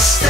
Stay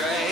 motherfucker